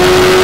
you.